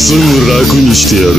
すぐ楽にしてやる。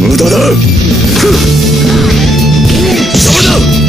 無駄だ。邪魔だ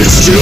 燃え尽きろ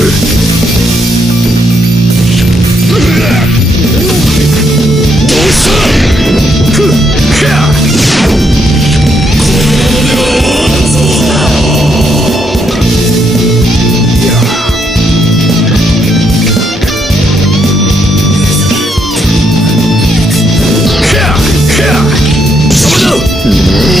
Hmm.